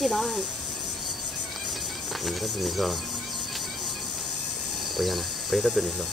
chị đó này. Ini kan tunis lo Payah nah, payah kan tunis lo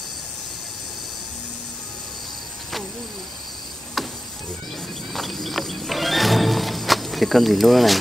Cái con gì luôn này?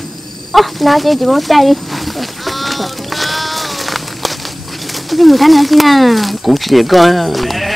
Ô nào chị chị muốn chạy đi. Cái gì mùi than nữa chị nào? Cũng chỉ có Cái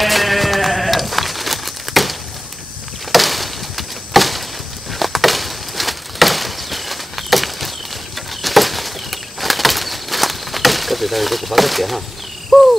gì đây, cái của bác cái hả?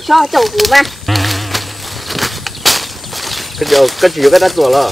cho chậu củ mà. Cái điều, cái chỉ cái đắt rồi là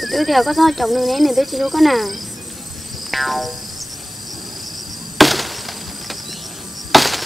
từ từ có cho chậu nữa nên tôi chỉ có nào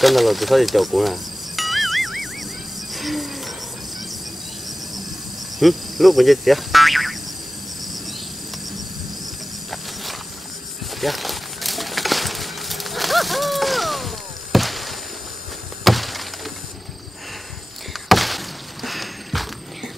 Cái này là tôi thấy nè. Hử? Lúc mình chết chưa?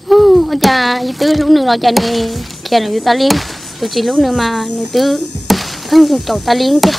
Ôi chà, như tư lúc nữa rồi chà này kia là ta liên. Tôi chỉ lúc nữa mà nữa tư. Thân cùng ta liên chứ.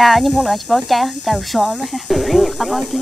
Chà nhưng không nữa chỉ bảo chà chà đủ sọ luôn ha à con kia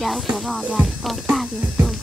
chà sọ rồi chà to cha gì tôi tôi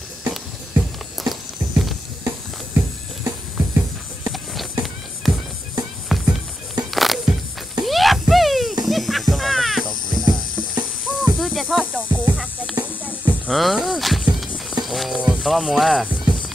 Tao mua à?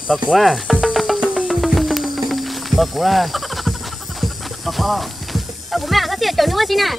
Tao cũ à? Tao cũ à? Tao cũ tao của mẹ có thiệt chậu nữa chị nè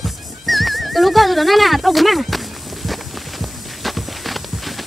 tôi lúc đó là tao của mẹ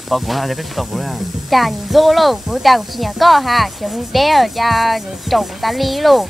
Tao cũ à? Cái tao cũ à? chà nhìn dô lô với cha của chị nhà có hả kiếm đé ở cha chồng của ta ly lô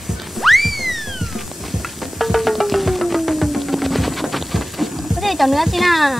có thể chồng nữa chị nè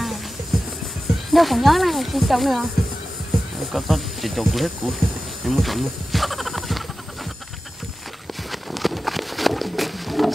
đâu không nhớ chị chồng nữa Có tao chỉ cũ hết cũ Em muốn chậu nữa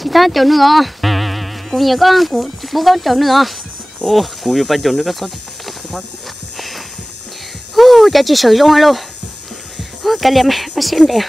chị ta chồng nữa cũng nhớ có cũng bố có chồng nữa Ô, cũ yêu bay chậu nữa có sót Hú, cha chị sử dụng luôn Hú, cái liệm nó xuyên đẹp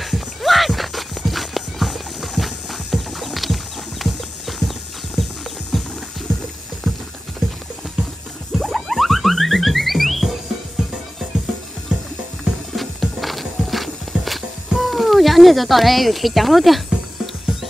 giờ tỏ đây khi trắng luôn kìa.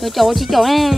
Rồi chỗ chỉ chỗ này.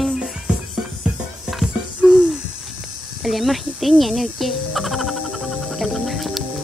Hú, cái liệm này tí nhẹ nữa chê cái liệm mà.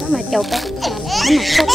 Nó mà chậu bé nó mà sốt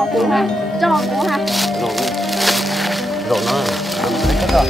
cho cũ ha cho cũ ha Rồi nè Rồi. Nó cách rồi.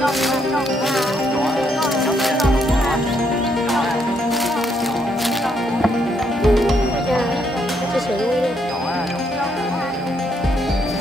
Cho cũ ha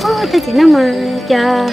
Ôi, thế nó mà chờ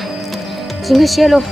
chính cái xe luôn.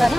Rồi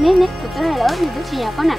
nó thế nào? Nè nè, tụi cái này chị nhà con nè.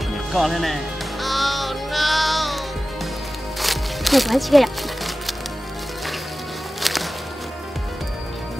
Đi nhà con thế này Được quá chị kìa.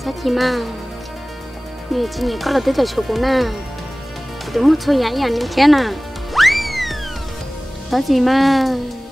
Sao chị mà nè chị nhà con là tới chỗ của na. Đúng một số giá nhà như thế nào. Sao chị mà,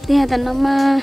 đi hà tần mà.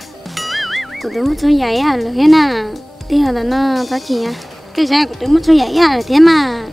Tụi đúng một số à là thế nào. tí là nó ta chị à cái xe của tôi mất số giải à thế mà.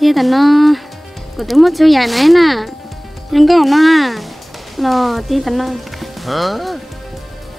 Tí là nó của tôi mất số giải này nè. Đừng có nó à. Lo tí là nó.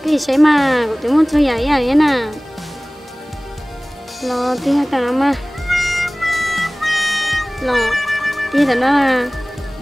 Cái xe mà của tôi mất số giải à thế nè. Lo tí là nó mà lo tí là nó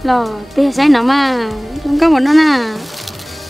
lo tí là xe nó mà đừng có một nó nè.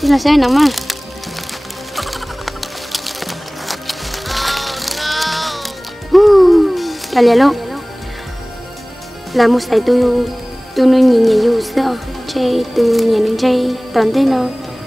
Tí là xe nó mà ta lẽ luôn Là một sải tôi Tôi nó nhìn nhìn dù sợ Chơi từ nhìn đến chơi Toàn thế nó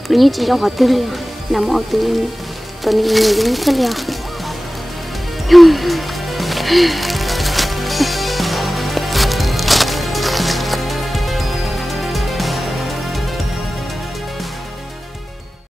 Nó như chỉ trong họ tư liệu là mọi từ Toàn nhìn nhìn đến sợ liệu